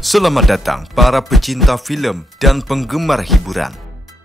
Selamat datang para pecinta film dan penggemar hiburan.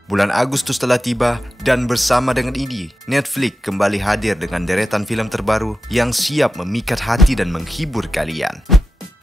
Bulan Agustus telah tiba dan bersama dengan ini, Netflix kembali hadir dengan deretan film terbaru yang siap memikat hati dan menghibur kalian.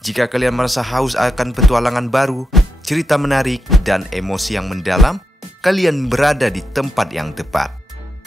Jika kalian merasa haus akan petualangan baru, cerita menarik, dan emosi yang mendalam, kalian berada di tempat yang tepat.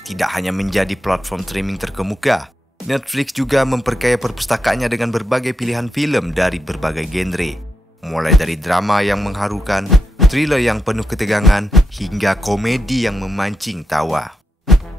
Tidak hanya menjadi platform streaming terkemuka, Netflix juga memperkaya perpustakaannya dengan berbagai pilihan film dari berbagai genre. Mulai dari drama yang mengharukan, thriller yang penuh ketegangan, hingga komedi yang memancing tawa.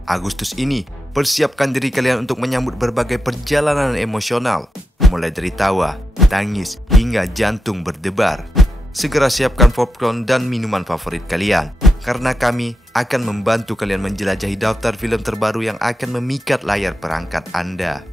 Agustus ini, persiapkan diri kalian untuk menyambut berbagai perjalanan emosional, mulai dari tawa, tangis, hingga jantung berdebar. Segera siapkan popcorn dan minuman favorit kalian, karena kami akan membantu kalian menjelajahi daftar film terbaru yang akan memikat layar perangkat Anda.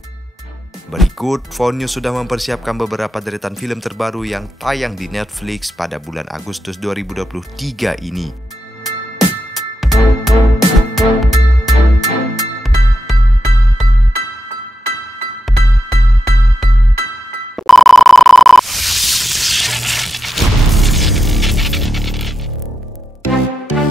Berikut, News sudah mempersiapkan beberapa deretan film terbaru yang tayang di Netflix pada bulan Agustus 2023 ini.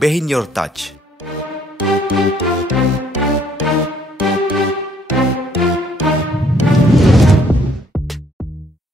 Behind Your Touch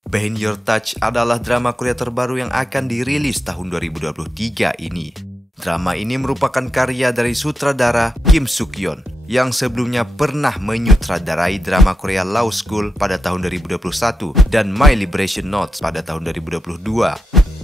Behind Your Touch adalah drama Korea terbaru yang akan dirilis tahun 2023 ini. Drama ini merupakan karya dari sutradara Kim Suk Yeon yang sebelumnya pernah menyutradarai drama Korea Law School pada tahun 2021 dan My Liberation Notes pada tahun 2022.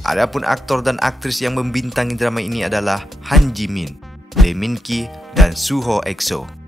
Adapun aktor dan aktris yang membintangi drama ini adalah Han Ji Min, Lee Min Ki, dan Suho EXO.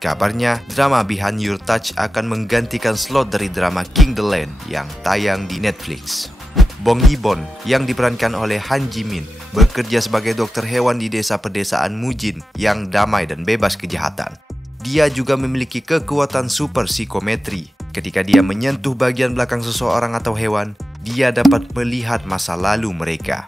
Kabarnya, drama Behind Your Touch akan menggantikan slot dari drama King the Land yang tayang di Netflix. Bong Yibon yang diperankan oleh Han Ji Min bekerja sebagai dokter hewan di desa pedesaan Mujin yang damai dan bebas kejahatan. Dia juga memiliki kekuatan super psikometri. Ketika dia menyentuh bagian belakang seseorang atau hewan, dia dapat melihat masa lalu mereka.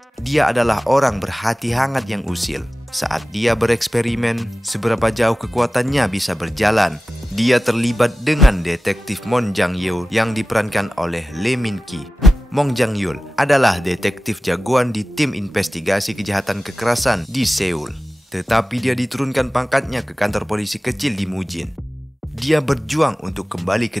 Dia adalah orang berhati hangat yang usil. Saat dia bereksperimen, seberapa jauh kekuatannya bisa berjalan. Dia terlibat dengan detektif Mon Jang Yul yang diperankan oleh Lee Min Ki. Mong Jang Yul adalah detektif jagoan di tim investigasi kejahatan kekerasan di Seoul. Tetapi dia diturunkan pangkatnya ke kantor polisi kecil di Mujin. Dia berjuang untuk kembali ke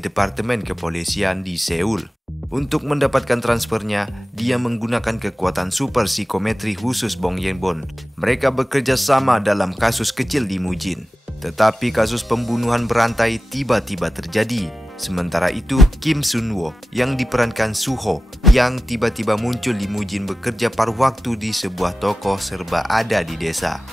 departemen kepolisian di Seoul. Untuk mendapatkan transfernya, dia menggunakan kekuatan super psikometri khusus Bong Yenbon. Mereka bekerja sama dalam kasus kecil di Mujin. Tetapi kasus pembunuhan berantai tiba-tiba terjadi. Sementara itu, Kim Sun Wo yang diperankan Suho yang tiba-tiba muncul di Mujin bekerja paruh waktu di sebuah toko serba ada di desa.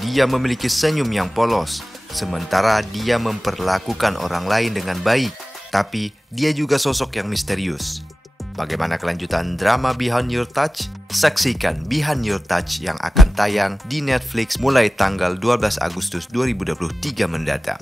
Dia memiliki senyum yang polos, sementara dia memperlakukan orang lain dengan baik tapi dia juga sosok yang misterius. Bagaimana kelanjutan drama Behind Your Touch? Saksikan Behind Your Touch yang akan tayang di Netflix mulai tanggal 12 Agustus 2023 mendatang.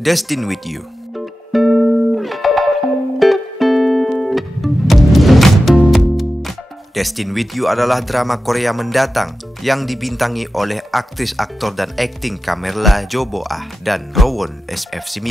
Destined with You Destin With You adalah drama Korea mendatang yang dibintangi oleh aktris, aktor, dan akting Kamerla Joboah dan Rowan SF9.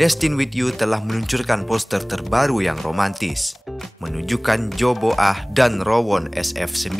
Destin With You telah meluncurkan poster terbaru yang romantis, menunjukkan Joboah dan Rowan SF9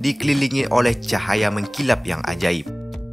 dikelilingi oleh cahaya mengkilap yang ajaib.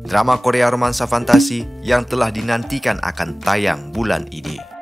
Drama Korea romansa fantasi yang telah dinantikan akan tayang bulan ini.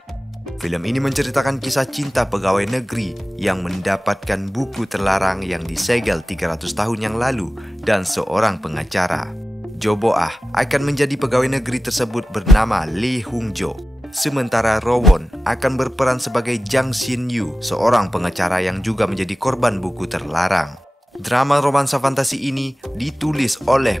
Film ini menceritakan kisah cinta pegawai negeri yang mendapatkan buku terlarang yang disegel 300 tahun yang lalu dan seorang pengacara. Jo Boah akan menjadi pegawai negeri tersebut bernama Lee Hung Jo. Sementara Rowon akan berperan sebagai Jang Shin Yu, seorang pengacara yang juga menjadi korban buku terlarang. Drama romansa fantasi ini ditulis oleh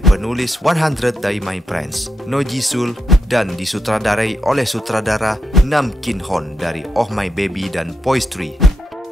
penulis 100 Day My Prince, No Ji Sul, dan disutradarai oleh sutradara Nam Kin Hon dari Oh My Baby dan Poistry.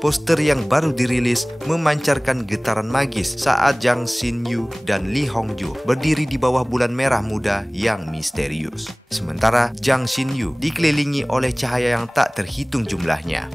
Poster yang baru dirilis memancarkan getaran magis saat Jang Shin Yu dan Lee Hong Jo berdiri di bawah bulan merah muda yang misterius. Sementara Jang Shin Yu dikelilingi oleh cahaya yang tak terhitung jumlahnya.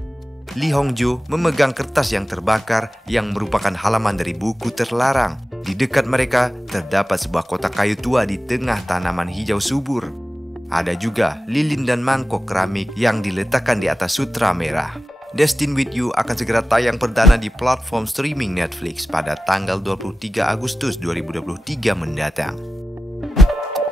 Lee Hong Jo memegang kertas yang terbakar yang merupakan halaman dari buku terlarang. Di dekat mereka terdapat sebuah kotak kayu tua di tengah tanaman hijau subur. Ada juga lilin dan mangkok keramik yang diletakkan di atas sutra merah. Destin With You akan segera tayang perdana di platform streaming Netflix pada tanggal 23 Agustus 2023 mendatang.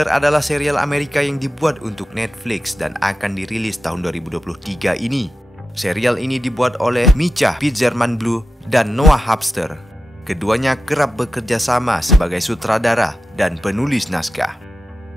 Painkiller adalah serial Amerika yang dibuat untuk Netflix dan akan dirilis tahun 2023 ini. Serial ini dibuat oleh Micha Pizzerman-Blue dan Noah Hapster. Keduanya kerap bekerja sama sebagai sutradara dan penulis naskah.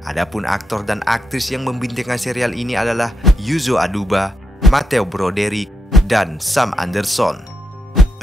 Adapun aktor dan aktris yang membintangi serial ini adalah Yuzo Aduba, Matteo Broderick, dan Sam Anderson.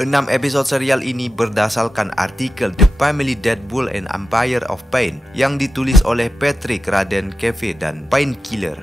Enam episode serial ini berdasarkan artikel The Family Deadpool and Empire of Pain yang ditulis oleh Patrick Raden Keve dan Painkiller.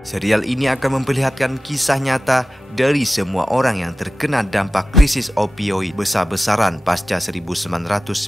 Serial ini akan memperlihatkan kisah nyata dari semua orang yang terkena dampak krisis opioid besar-besaran pasca 1996.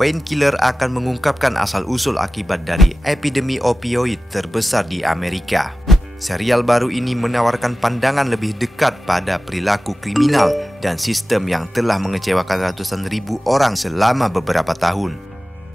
Painkiller akan mengungkapkan asal-usul akibat dari epidemi opioid terbesar di Amerika. Serial baru ini menawarkan pandangan lebih dekat pada perilaku kriminal dan sistem yang telah mengecewakan ratusan ribu orang selama beberapa tahun.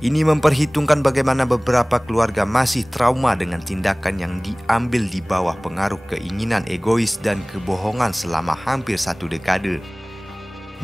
Ini memperhitungkan bagaimana beberapa keluarga masih trauma dengan tindakan yang diambil di bawah pengaruh keinginan egois dan kebohongan selama hampir satu dekade.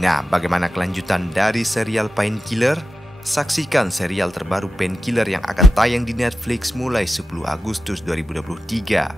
Nah, bagaimana kelanjutan dari serial Painkiller? Saksikan serial terbaru Painkiller yang akan tayang di Netflix mulai 10 Agustus 2023.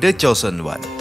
The Chosen One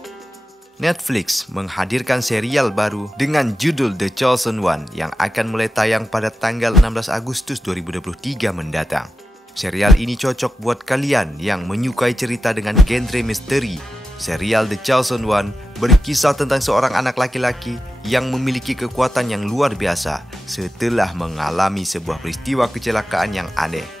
Netflix menghadirkan serial baru dengan judul The Chosen One yang akan mulai tayang pada tanggal 16 Agustus 2023 mendatang. Serial ini cocok buat kalian yang menyukai cerita dengan genre misteri. Serial The Chosen One berkisah tentang seorang anak laki-laki yang memiliki kekuatan yang luar biasa setelah mengalami sebuah peristiwa kecelakaan yang aneh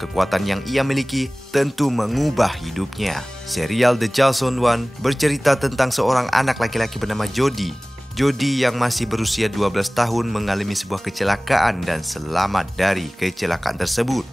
kekuatan yang ia miliki tentu mengubah hidupnya. Serial The Jason One bercerita tentang seorang anak laki-laki bernama Jody. Jody yang masih berusia 12 tahun mengalami sebuah kecelakaan dan selamat dari kecelakaan tersebut.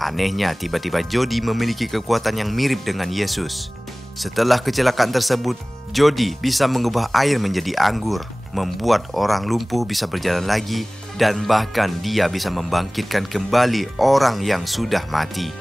Anehnya, tiba-tiba Jody memiliki kekuatan yang mirip dengan Yesus. Setelah kecelakaan tersebut, Jody bisa mengubah air menjadi anggur, membuat orang lumpuh bisa berjalan lagi, dan bahkan dia bisa membangkitkan kembali orang yang sudah mati.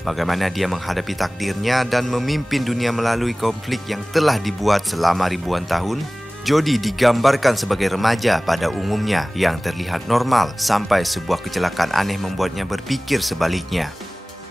Bagaimana dia menghadapi takdirnya dan memimpin dunia melalui konflik yang telah dibuat selama ribuan tahun? Jody digambarkan sebagai remaja pada umumnya yang terlihat normal sampai sebuah kecelakaan aneh membuatnya berpikir sebaliknya.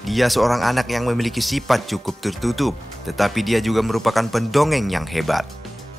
Dia seorang anak yang memiliki sifat cukup tertutup, tetapi dia juga merupakan pendongeng yang hebat.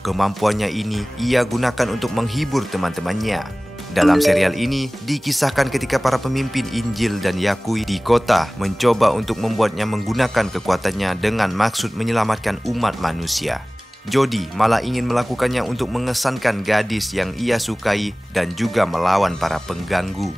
Kemampuannya ini ia gunakan untuk menghibur teman-temannya, dalam serial ini, dikisahkan ketika para pemimpin Injil dan Yakui di kota mencoba untuk membuatnya menggunakan kekuatannya dengan maksud menyelamatkan umat manusia. Jody malah ingin melakukannya untuk mengesankan gadis yang ia sukai dan juga melawan para pengganggu.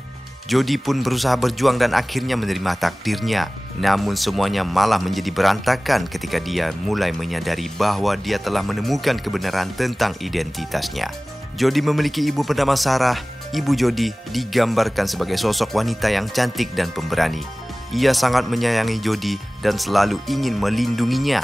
Jody pun berusaha berjuang dan akhirnya menerima takdirnya. Namun semuanya malah menjadi berantakan ketika dia mulai menyadari bahwa dia telah menemukan kebenaran tentang identitasnya. Jody memiliki ibu bernama Sarah Ibu Jody digambarkan sebagai sosok wanita yang cantik dan pemberani. Ia sangat menyayangi Jody dan selalu ingin melindunginya.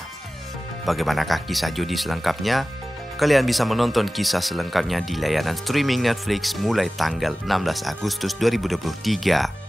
Bagaimanakah kisah Jody selengkapnya? Kalian bisa menonton kisah selengkapnya di layanan streaming Netflix mulai tanggal 16 Agustus 2023.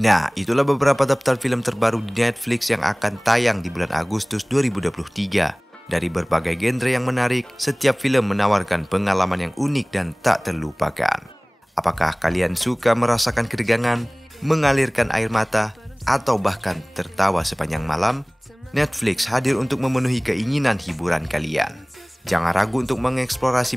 Nah, itulah beberapa daftar film terbaru di Netflix yang akan tayang di bulan Agustus 2023. Dari berbagai genre yang menarik, setiap film menawarkan pengalaman yang unik dan tak terlupakan. Apakah kalian suka merasakan kedegangan, mengalirkan air mata, atau bahkan tertawa sepanjang malam? Netflix hadir untuk memenuhi keinginan hiburan kalian. Jangan ragu untuk mengeksplorasi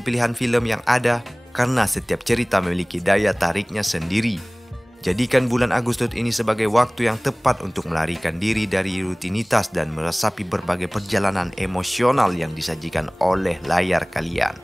pilihan film yang ada karena setiap cerita memiliki daya tariknya sendiri. Jadikan bulan Agustus ini sebagai waktu yang tepat untuk melarikan diri dari rutinitas dan meresapi berbagai perjalanan emosional yang disajikan oleh layar kalian.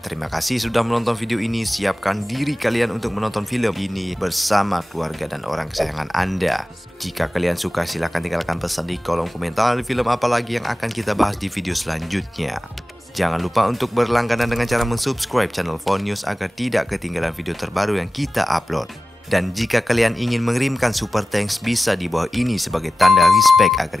Terima kasih sudah menonton video ini. Siapkan diri kalian untuk menonton film ini bersama keluarga dan orang kesayangan Anda. Jika kalian suka silahkan tinggalkan pesan di kolom komentar film apa lagi yang akan kita bahas di video selanjutnya. Jangan lupa untuk berlangganan dengan cara mensubscribe channel Phone agar tidak ketinggalan video terbaru yang kita upload. Dan jika kalian ingin mengirimkan super thanks bisa di bawah ini sebagai tanda respect agar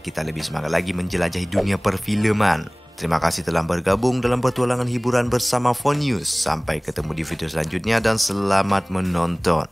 kita lebih semangat lagi menjelajahi dunia perfilman. Terima kasih telah bergabung dalam petualangan hiburan bersama Fun News. Sampai ketemu di video selanjutnya dan selamat menonton.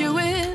you in.